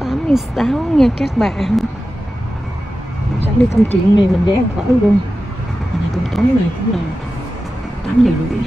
86 nha các bạn. Sẵn đi công chuyện này mình ghé ăn phở luôn. Này còn tối này cũng là 8 giờ rưỡi.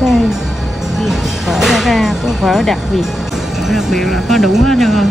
Đây. Phở ra ra có phở đặc biệt. Đặc biệt là có đủ hết được không?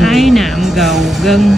Thái nạm gầu gân.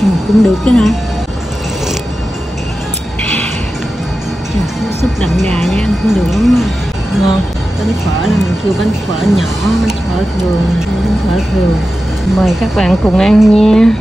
Ừ, Cũng được cái hả đậm gà nha, ăn cũng được lắm. Ngon. Bánh phở là mình kêu bánh phở nhỏ, bánh phở thường, bánh phở thường. Mời các bạn cùng ăn nha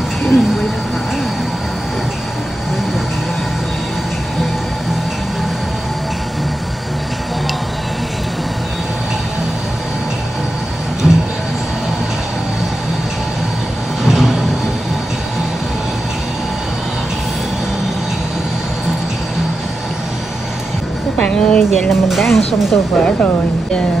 Các bạn ơi, vậy là mình đã ăn xong tô phở rồi. Giờ,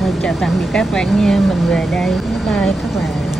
Thôi chào tạm biệt các bạn nha, mình về đây. Bye bye các bạn.